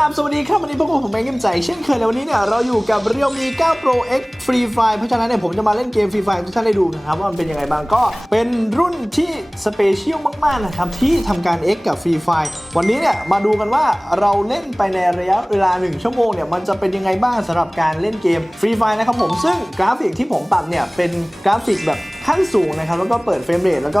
ครับ สวัสดีครับ วันนี้พวกผมแบงค์กิมใจ เช่นเคยในวันนี้เนี่ยเราอยู่กับ Realme 9 Pro X Free Fire เพราะฉะนั้นเนี่ยผมจะมาเล่นเกม Free Fire ให้ทุกท่านได้ดูนะครับ ว่ามันเป็นยังไงบ้างก็เป็นรุ่นที่สเปเชียลมาก ๆ นะครับ ที่ทำการ X กับ Free Fire วันนี้เนี่ยมาดูกันว่าเราเล่นไปในระยะเวลา 1 ชั่วโมงเนี่ยมันจะเป็นยังไงบ้างสำหรับการเล่นเกม Free Fire นะครับผมซึ่งกราฟิกที่ผมปรับเนี่ยเป็นกราฟิกแบบขั้นสูงนะครับแล้วก็เปิดเฟรมเรทแล้วก็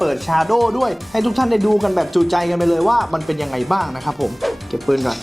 เปิดชาร์โดด้วยให้ทุกท่านได้ดูกันแบบจุใจกันไปเลยว่ามันเป็นยังไงบ้างนะครับผมเก็บปืนก่อน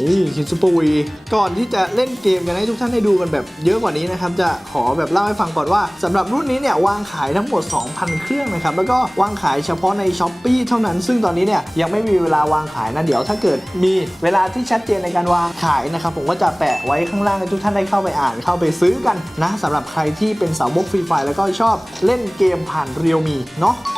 นี่คิดซูเปอร์วีก่อนที่จะเล่นเกมกันให้ทุกท่านได้ดูกันแบบเยอะกว่านี้นะครับ จะขอแบบเล่าให้ฟังก่อนว่าสำหรับรุ่นนี้เนี่ยวางขายทั้งหมด 2,000 เครื่องนะครับ แล้วก็วางขายเฉพาะใน s h อ p e e เท่านั้น ซึ่งตอนนี้เนี่ยยังไม่มีเวลาวางขายนะ เดี๋ยวถ้าเกิดมีเวลาที่ชัดเจนในการวางขายนะครับ ผมก็จะแปะไว้ข้างล่างให้ทุกท่านได้เข้าไปอ่านเข้าไปซื้อกันนะสำหรับใครที่เป็นสาวกฟรีไฟแล้วก็ชอบเล่นเกมผ่านเรียวมีเนาะ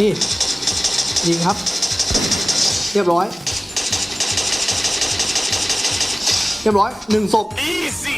นี่ยิงครับ เรียบร้อย เรียบร้อยหนึ่งศพ Easy!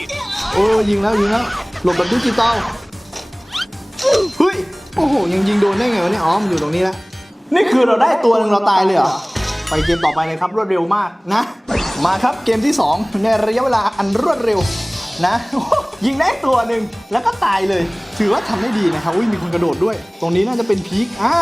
โอ้ยิงแล้วยิงแล้วหลบแบบดิจิตอลเฮ้ยโอ้โหยังยิงโดนได้ไงวะเนี่ยอ๋อมันอยู่ตรงนี้แล้วนี่คือเราได้ตัวหนึ่งเราตายเลยเหรอไปเกมต่อไปเลยครับรวดเร็วมากนะ มาครับเกมที่ 2 ในระยะเวลาอันรวดเร็วนะ ยิงได้ตัวหนึ่งแล้วก็ตายเลย ถือว่าทำได้ดีนะครับอุ้ยมีคนกระโดดด้วย ตรงนี้น่าจะเป็นพีคอ่า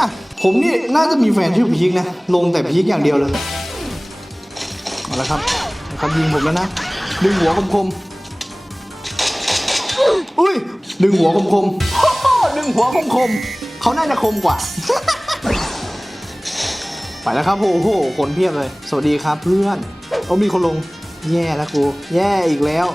ผมนี่น่าจะมีแฟนชื่อพีคนะลงแต่พีคอย่างเดียวเลยเอาละครับ นะครับยิงผมแล้วนะ ดึงหัวคมๆอุ้ย ดึงหัวคมๆดึงหัวคมๆเขาน่าจะคมกว่า ไปแล้วครับโอ้โห คนเพียบเลย สวัสดีครับเพื่อนเอามีคนลง แย่แล้วกู แย่อีกแล้ว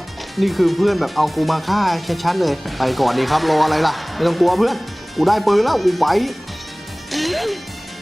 นี่คือเพื่อนแบบเอากูมาฆ่าชัดๆเลย ไปก่อนดีครับ รออะไรล่ะ ไม่ต้องกลัวเพื่อน กูได้ปืนแล้ว กูไป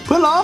เพื่อนเหรอ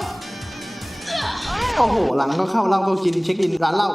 โอ้โห หลังก็เข้าเหล้าก็กินเช็คอินร้านเหล้า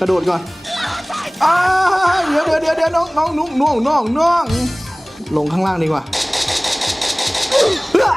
กระโดดก่อนอ้าเดี๋ยวเดี๋ยวเดี๋ยวเดี๋ยวน้องน้องนุ่งน้องน้องน้องลงข้างล่างดีกว่าเฮ้อ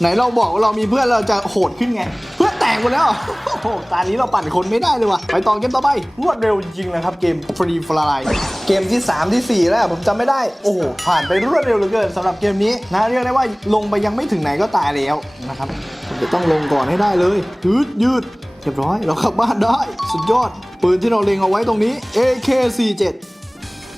ไหนเราบอกว่าเรามีเพื่อนเราจะโหดขึ้นไง เพื่อนแตกหมดแล้วเหรอโอ้โหตอนนี้เราปั่นคนไม่ได้เลยว่ะไปต่อเกมต่อไปรวดเร็วจริงๆนะครับเกมฟรีฟลายเกมที่ 3 ที่ 4 แล้วผมจำไม่ได้โอ้โหผ่านไปรวดเร็วเหลือเกินสำหรับเกมนี้นะเรียกได้ว่าลงไปยังไม่ถึงไหนก็ตายแล้วนะครับผมจะต้องลงก่อนให้ได้เลยยืดยืด เรียบร้อยเรากลับบ้านได้ สุดยอด ปืนที่เราเล็งเอาไว้ตรงนี้ AK47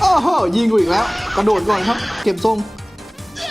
โอ้โหยิงกูอีกแล้ว กระโดดก่อนครับ เก็บทรง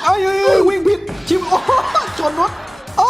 เอ้ยเอ้ยเอ้ยวิ่งผิดชิมโอ้โหชนรถโอ้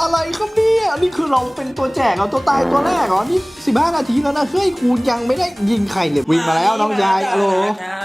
อะไรครับเนี่ยนี่คือเราเป็นตัวแจกเอาตัวตายตัวแรกเหรอนี่15 นาทีแล้วนะเฮ้ยกูยังไม่ได้ยิงใครเลยวิ่งมาแล้วน้องชายอะโล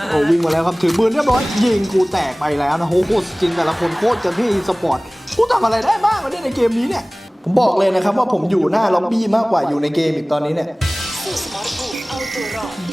โอ้วิ่งมาแล้วครับถือปืนเรียบร้อยยิงกูแตกไปแล้วนะโอ้โหจริงแต่ละคนโคตรจะเท่สปอร์ตกูทำอะไรได้บ้างวะเนี่ยในเกมนี้เนี่ย ผมบอกเลยนะครับว่าผมอยู่หน้าล็อบบี้มากกว่าอยู่ในเกมอีกตอนนี้เนี่ย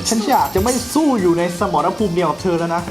ฉันอยากจะไม่สู้อยู่ในสมรภูมิเดียวกับเธอแล้วนะ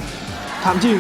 ถามจริง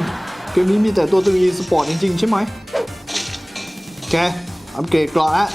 เกมนี้มีแต่ตัวตึงอีสปอร์ตจริง ๆ ใช่ไหมแกอัปเกรดกรอแล้ว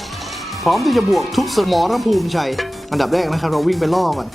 พร้อมที่จะบวกทุกสมรภูมิชัย อันดับแรกนะครับเราวิ่งไปล่อก่อน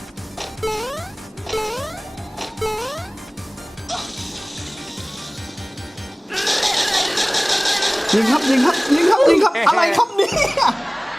ยิงครับยิงครับยิงครับยิงครับอะไรครับเนี่ย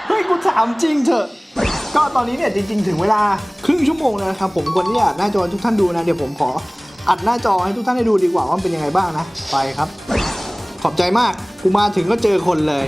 เฮ้ยกูถามจริงเถอะก็ตอนนี้เนี่ยจริงๆ ถึงเวลาครึ่งชั่วโมงแล้วนะครับผมควรที่จะหน้าจอทุกท่านดูนะ เดี๋ยวผมขออัดหน้าจอให้ทุกท่านได้ดูดีกว่าว่ามันเป็นยังไงบ้างนะ ไปครับ ขอบใจมากกูมาถึงก็เจอคนเลย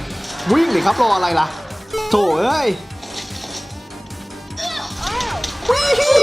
วิ่งเลยครับรออะไรล่ะโถเอ้ยวิ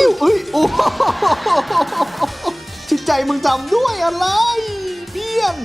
วเอ้ยโอ้โหจิตใจมึงจำด้วยอะไรเพี้ยน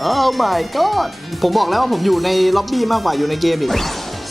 โอ้ my god ผมบอกแล้วว่าผมอยู่ในล็อบบี้มากกว่าอยู่ในเกมอีก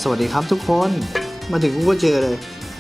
สวัสดีครับทุกคน มาถึงกูก็เจอเลย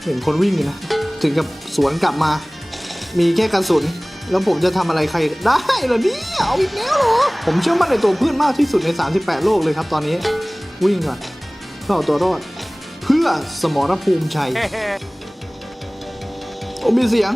เห็นคนวิ่งอยู่นะ ถึงกับสวนกลับมา มีแค่กระสุน แล้วผมจะทำอะไรใครได้เหรอเนี่ย เอาอีกแล้วเหรอ ผมเชื่อมั่นในตัวเพื่อนมากที่สุดใน 38 โลกเลยครับตอนนี้ วิ่งก่อนเพื่อเอาตัวรอด เพื่อสมรภูมิชัย โอ้มีเสียง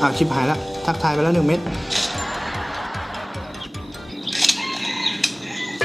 อ้าวชิบหายแล้วทักทายไปแล้วหนึ่งเม็ด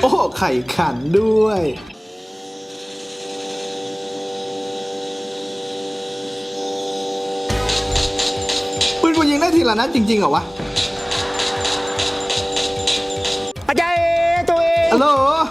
อ้ไข่ขันด้วย ปืนกูยิงได้ทีละนัดจริงๆเหรอวะอาจารย์ตัวเองฮัลโหลอะ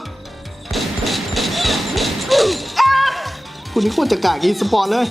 คุณนี่โคตรจะกากอีสปอร์ตเลย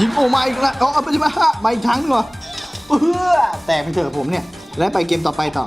ยิงโอมาอีกแล้วเอาเอาไปใช่ไหมฮะมาอีกครั้งหนึงเหรอเออแต่ไปเถอะผมเนี่ย และไปเกมต่อไปต่อ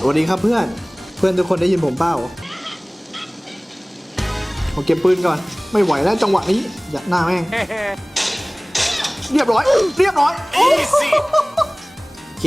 สวัสดีครับเพื่อน เพื่อนทุกคนได้ยินผมเป้าผมเก็บปืนก่อน ไม่ไหวแล้วจังหวะนี้ยัดหน้าแม่ง เรียบร้อย เรียบร้อยโอเค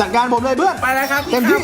จัดการผมเลยเพื่อนไปแล้วครับเต็มที่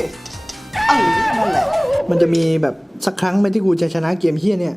เออนั่นแหละ มันจะมีแบบสักครั้งไหมที่กูจะชนะเกมเฮียเนี่ย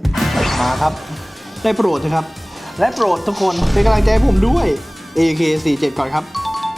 มาครับ ได้โปรดนะครับ และโปรดทุกคนเป็นกำลังใจให้ผมด้วย AK47 ก่อนครับ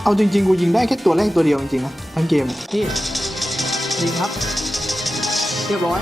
เอาจริง ๆ กูยิงได้แค่ตัวแรกตัวเดียวจริงๆนะทั้งเกมนี่ยิงครับ เรียบร้อย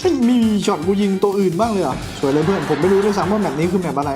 ไม่มีช็อตกูยิงตัวอื่นบ้างเลยเหรอสวยเลยเพื่อน ผมไม่รู้ด้วยซ้ำว่าแบบนี้คือแบบอะไร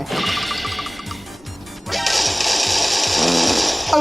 เอ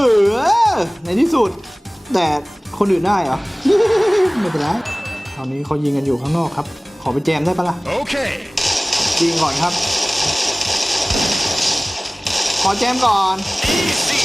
อ ในที่สุด แต่คนอื่นได้เหรอ ไม่เป็นไรตอนนี้เขายิงกันอยู่ข้างนอกครับ ขอไปแจมได้ปะล่ะ Okay. ยิงก่อนครับ ขอแจมก่อน Easy.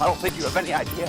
I don't think you have any idea.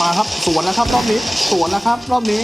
มาครับสวนแล้วครับรอบนี้สวนแล้วครับ รอบนี้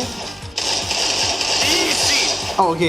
Easy. โอเค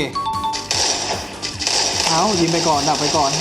เอายิงไปก่อน ดับไปก่อน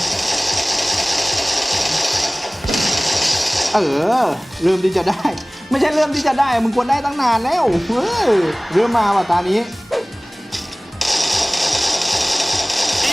เออเริ่มที่จะได้ ไม่ใช่เริ่มที่จะได้ มึงควรได้ตั้งนานแล้วเฮ้ยเริ่มมาว่ะตานี้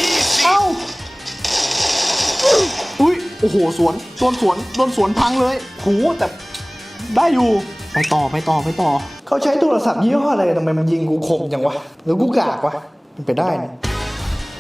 Easy. เอ้าอุ้ย โอ้โห สวนโดนสวนโดนสวนพังเลยโหแต่ได้อยู่ ไปต่อไปต่อไปต่อ เขาใช้โทรศัพท์ยี่ห้ออะไรทำไมมันยิงกูคมจังวะ หรือกูกากวะเป็นไปได้นะ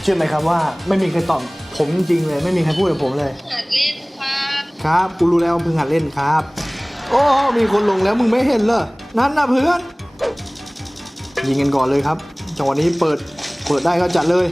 เชื่อไหมครับว่าไม่มีใครตอบผมจริงๆเลย ไม่มีใครพูดกับผมเลย หัดเล่นครับครับกูรู้แล้วว่าเพิ่งหัดเล่นครับ โอ้มีคนลงแล้วมึงไม่เห็นเหรอนั่นนะเพื่อนยิงกันก่อนเลยครับจังหวะนี้เปิดเปิดได้ก็จัดเลย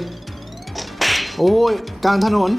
โอ้ยกลางถนน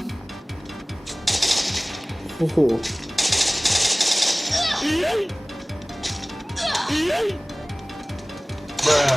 โอ้โห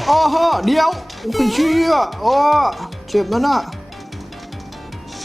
โอ้โหเดี๋ยวโอ้ยเชี่ยโอ้เจ็บแล้วน่ะ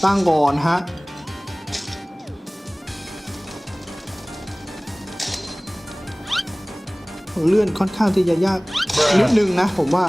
ตั้งก่อนฮะเลื่อนค่อนข้างที่จะยากนิดนึงนะผมว่า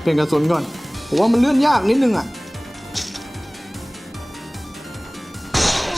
เปลี่ยนกระสุนก่อน ผมว่ามันเลื่อนยากนิดนึงอะ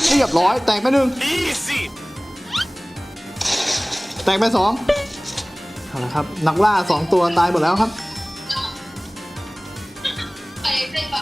เรียบร้อยแตกไปหนึ่ง Easy. แตกไปสองเอาละครับ นักล่าสองตัวตายหมดแล้วครับไปเล่นบ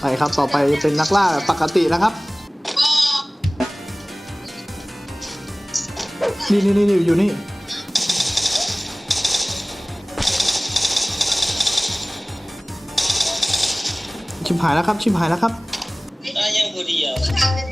ไปครับ ต่อไปเป็นนักล่าปกตินะครับ นี่นี่นี่อยู่นี่ชิมหายแล้วครับ ชิมหายแล้วครับยังผู้เดียว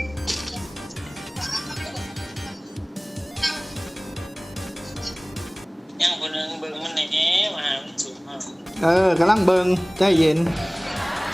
เออกำลังเบิงใจเย็น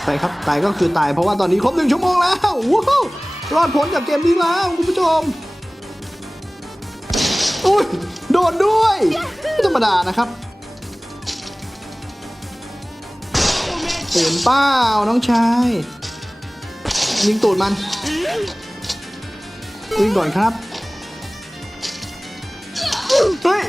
ไปครับตายก็คือตายเพราะว่าตอนนี้ครบหนึ่งชั่วโมงแล้วว้าวรอดพ้นจากเกมนี้แล้วคุณผู้ชมอุ้ยโดนด้วยไม่ธรรมดานะครับเห็นเป้าน้องชายยิงตูดมันยิงก่อนครับ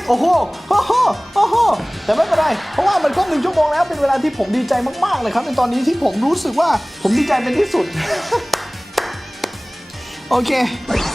โอ้โหโอ้โหโอ้โหแต่ไม่เป็นไร เพราะว่ามันครบหนึ่งชั่วโมงแล้วเป็นเวลาที่ผมดีใจมากๆเลยครับในตอนนี้ที่ผมรู้สึกว่าผมดีใจเป็นที่สุด โอเค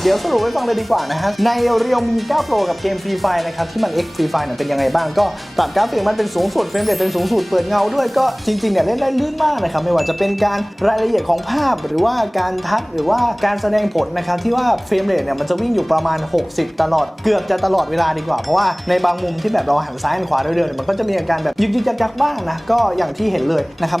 เดี๋ยวสรุปให้ฟังเลยดีกว่านะฮะ ใน Realme 9 Pro กับเกม Free Fire นะครับ ที่มัน X Free Fire เนี่ยเป็นยังไงบ้าง ก็ปรับกราฟิกมันเป็นสูงสุดเฟรมเรทเป็นสูงสุดเปิดเงาด้วยก็จริงๆเนี่ยเล่นได้ลื่นมากนะครับ ไม่ว่าจะเป็นการรายละเอียดของภาพ หรือว่าการทัชหรือว่าการแสดงผลนะครับ ที่ว่าเฟรมเรทเนี่ยมันจะวิ่งอยู่ประมาณ 60 ตลอดเกือบจะตลอดเวลาดีกว่าเพราะว่าในบางมุมที่แบบเราหันซ้ายหันขวาเรื่อยๆเนี่ยมันก็จะมีอาการแบบยึกยึกยักยักบ้างนะก็อย่างที่เห็นเลยนะครับ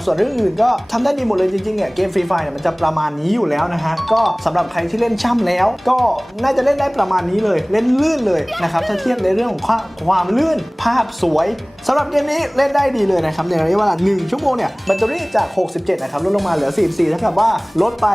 ส่วนเรื่องอื่นก็ทำได้ดีหมดเลยจริงๆเนี่ยเกม Free Fire เนี่ยมันจะประมาณนี้อยู่แล้วนะฮะก็สำหรับใครที่เล่นช่ำแล้ว ก็น่าจะเล่นได้ประมาณนี้เลย เล่นลื่นเลยนะครับถ้าเทียบในเรื่องของความความลื่นภาพสวยสำหรับเกมนี้เล่นได้ดีเลยนะครับในระยะเวลา1ชั่วโมงเนี่ยแบตเตอรี่จาก 67 นะครับลดลงมาเหลือ 44เท่ากับว่าลดไป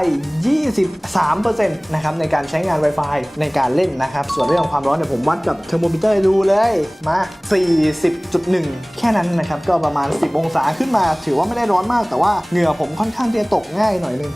23%นะครับในการใช้งาน Wi-Fi ในการเล่นนะครับส่วนเรื่องของความร้อนเนี่ยผมวัดกับเทอร์โมมิเตอร์ให้ดูเลยมา 40.1 แค่นั้นนะครับก็ประมาณ 10 องศาขึ้นมา ถือว่าไม่ได้ร้อนมากแต่ว่าเหงื่อผมค่อนข้างที่จะตกง่ายหน่อยนึง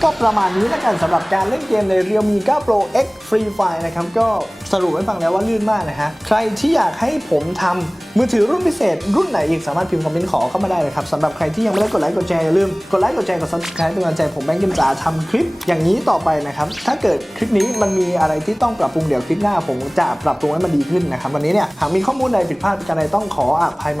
ก็ประมาณนี้แล้วกันสำหรับการเล่นเกมใน Realme 9 Pro X Free Fire นะครับ ก็สรุปให้ฟังแล้วว่าลื่นมากนะฮะ ใครที่อยากให้ผมทำมือถือรุ่นพิเศษ รุ่นไหนอีกสามารถพิมพ์คอมเมนต์ขอเข้ามาได้เลยครับสำหรับใครที่ยังไม่ได้กดไลค์กดแชร์อย่าลืมกดไลค์กดแชร์กด subscribe เป็นกำลังใจผมแบงค์กิมจ๋าทำคลิปอย่างนี้ต่อไปนะครับ ถ้าเกิดคลิปนี้มันมีอะไรที่ต้องปรับปรุงเดี๋ยวคลิปหน้าผมจะปรับปรุงให้มันดีขึ้นนะครับวันนี้เนี่ยหากมีข้อมูลใดผิดพลาดประการใดต้องขออภัยม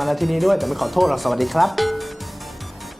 าณที่นี้ด้วยแต่ไม่ขอโทษหรอกสวัสดีครับ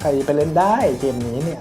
ใครไปเล่นได้เกมนี้เนี่ย